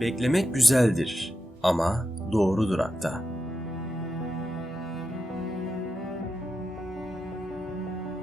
Beklemek güzeldir ama doğru durakta.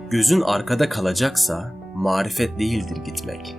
Gözün arkada kalacaksa marifet değildir gitmek.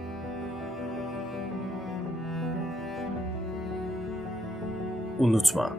Unutma.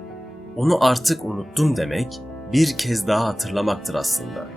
Onu artık unuttum demek bir kez daha hatırlamaktır aslında.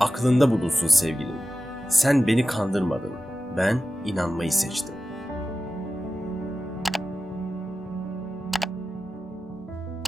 Aklında bulunsun sevgilim. Sen beni kandırmadın. Ben inanmayı seçtim.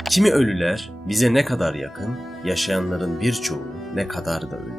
Kimi ölüler bize ne kadar yakın, yaşayanların birçoğu ne kadar da ölü.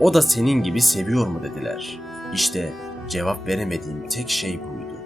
O da senin gibi seviyor mu dediler. İşte cevap veremediğim tek şey buydu.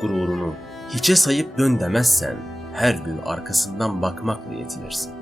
Gururunu hiçe sayıp dön demezsen her gün arkasından bakmakla yetinirsin.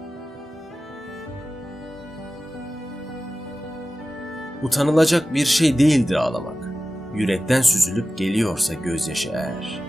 Utanılacak bir şey değildir ağlamak. Yürekten süzülüp geliyorsa gözyaşı eğer.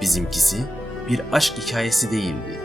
Bizimkisi bir aşk hikayesi değildi.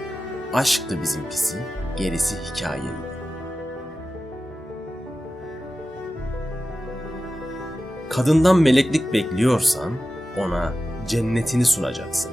Aşktı bizimkisi, gerisi hikayeydi. Kadından meleklik bekliyorsan ona cennetini sunacaksın.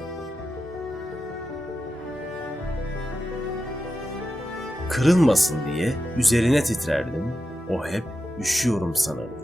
Kırılmasın diye üzerine titrerdim. O hep üşüyorum sanırdı.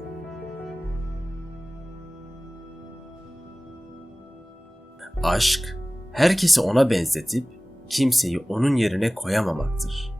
Aşk, herkesi ona benzetip kimseyi onun yerine koyamamaktır.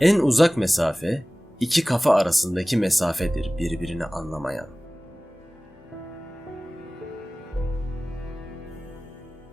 En uzak mesafe iki kafa arasındaki mesafedir birbirini anlamayan.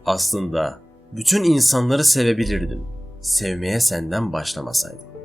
Aslında bütün insanları sevebilirdim. Sevmeye senden başlamasaydım.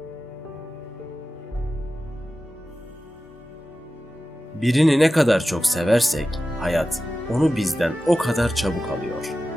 Birini ne kadar çok seversek hayat onu bizden o kadar çabuk alıyor.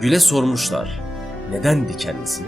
Gül'e sormuşlar. Neden dikenlisin?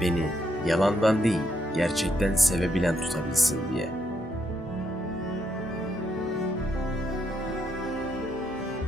Beni yalandan değil, gerçekten sevebilen tutabilsin diye.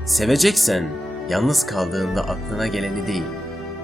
Seveceksen yalnız kaldığında aklına geleni değil,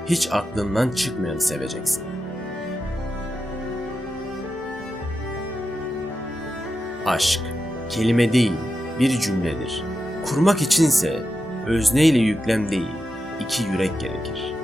hiç aklından çıkmayanı seveceksin. Aşk, kelime değil, bir cümledir. Kurmak içinse özne ile yüklem değil, iki yürek gerekir.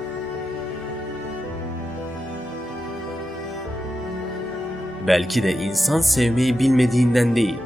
Belki de insan sevmeyi bilmediğinden değil,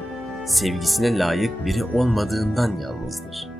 sevgisine layık biri olmadığından yalnızdır.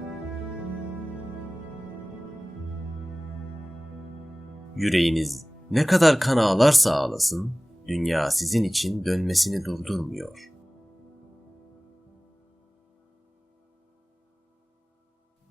Yüreğiniz ne kadar kan ağlarsa ağlasın, dünya sizin için dönmesini durdurmuyor.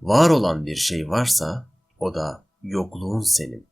Var olan bir şey varsa o da yokluğun senin.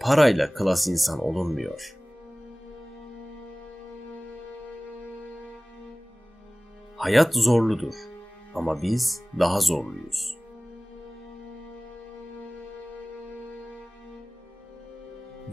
Parayla klas insan olunmuyor. Hayat zorludur ama biz daha zorluyuz.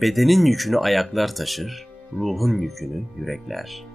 Bedenin yükünü ayaklar taşır, ruhun yükünü yürekler.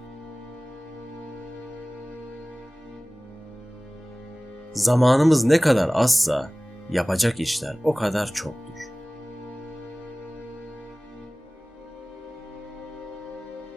Zamanımız ne kadar azsa yapacak işler o kadar çoktur.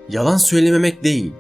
Yalan söylememek değil,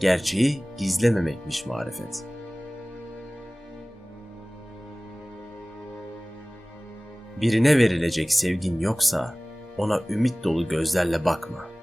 gerçeği gizlememekmiş marifet. Birine verilecek sevgin yoksa ona ümit dolu gözlerle bakma.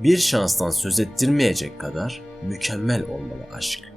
Bir şanstan söz ettirmeyecek kadar mükemmel olmalı aşk.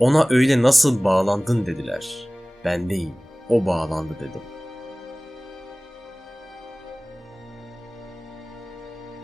Ona öyle nasıl bağlandın dediler. Ben değil, o bağlandı dedim.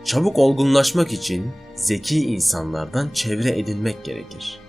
Çabuk olgunlaşmak için zeki insanlardan çevre edinmek gerekir.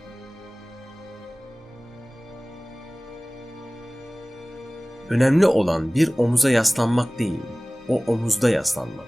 Önemli olan bir omuza yaslanmak değil, o omuzda yaslanmak.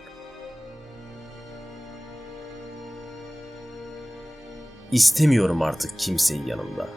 İstemiyorum artık kimseyi yanımda.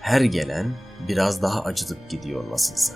Her gelen biraz daha acıtıp gidiyor nasılsa.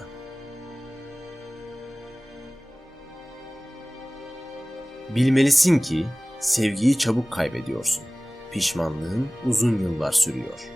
Bilmelisin ki sevgiyi çabuk kaybediyorsun. Pişmanlığın uzun yıllar sürüyor.''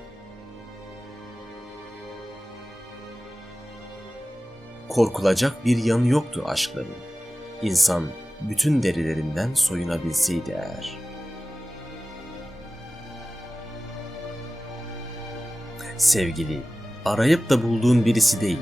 Korkulacak bir yanı yoktu aşkların. İnsan bütün derilerinden soyunabilseydi eğer. Sevgili, arayıp da bulduğun birisi değil,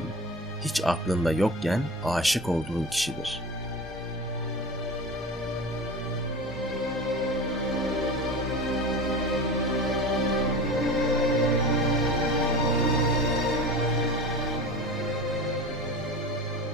hiç aklında yokken aşık olduğun kişidir.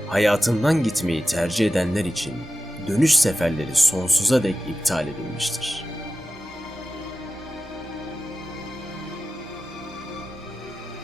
Hayatından gitmeyi tercih edenler için dönüş seferleri sonsuza dek iptal edilmiştir.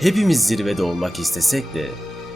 Hepimiz zirvede olmak istesek de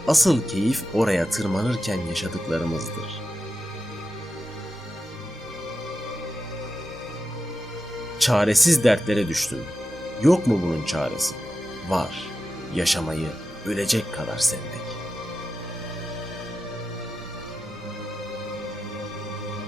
asıl keyif oraya tırmanırken yaşadıklarımızdır. Çaresiz dertlere düştüm. Yok mu bunun çaresi? Var. Yaşamayı ölecek kadar sevmek.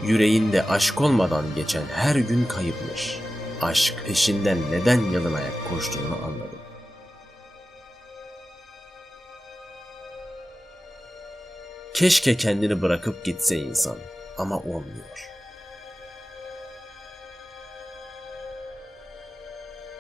Yüreğinde aşk olmadan geçen her gün kayıpmış. Aşk peşinden neden yalın ayak koştuğunu anladım. Keşke kendini bırakıp gitse insan ama olmuyor.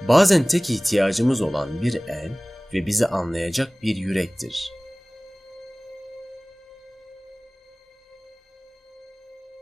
Bazen tek ihtiyacımız olan bir el ve bizi anlayacak bir yürektir.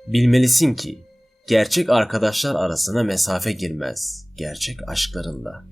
Bilmelisin ki gerçek arkadaşlar arasına mesafe girmez, gerçek aşklarında.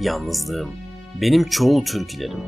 Yalnızlığım benim çoğul türkülerim.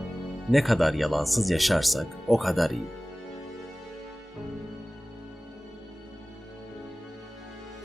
Ne kadar yalansız yaşarsak o kadar iyi.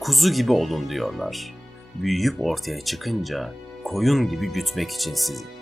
Kuzu gibi olun diyorlar. Büyüyüp ortaya çıkınca koyun gibi gütmek için sizi.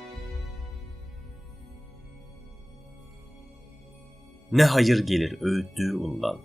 Ne hayır gelir öğüttüğü undan,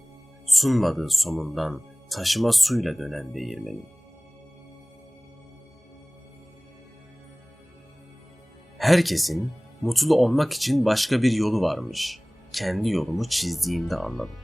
sunmadığı somundan taşıma suyla dönen değirmenin. Herkesin mutlu olmak için başka bir yolu varmış. Kendi yolumu çizdiğimde anladım.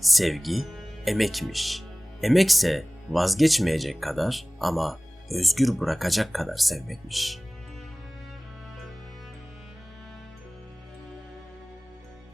Sevgi emekmiş. Emekse vazgeçmeyecek kadar ama özgür bırakacak kadar sevmekmiş.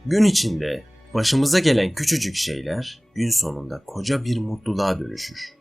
Gün içinde başımıza gelen küçücük şeyler gün sonunda koca bir mutluluğa dönüşür.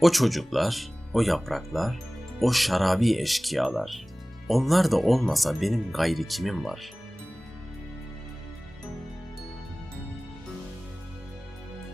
O çocuklar, o yapraklar, o şarabi eşkıyalar. Onlar da olmasa benim gayri kimim var?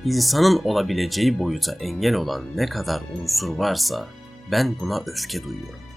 İnsanın olabileceği boyuta engel olan ne kadar unsur varsa ben buna öfke duyuyorum.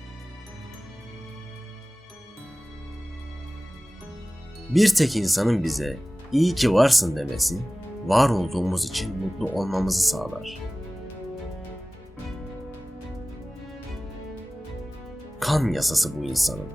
Bir tek insanın bize iyi ki varsın demesi var olduğumuz için mutlu olmamızı sağlar. Kan yasası bu insanın.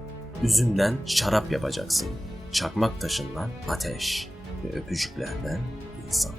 Üzümden şarap yapacaksın. Çakmak taşından ateş ve öpücüklerden insan.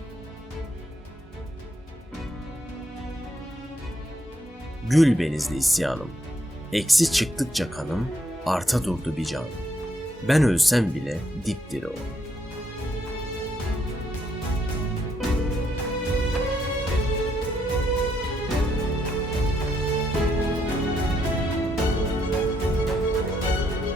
Gül benizli isyanım. Eksi çıktıkça kanım, arta durdu bir canım. Ben ölsem bile dipdiri o.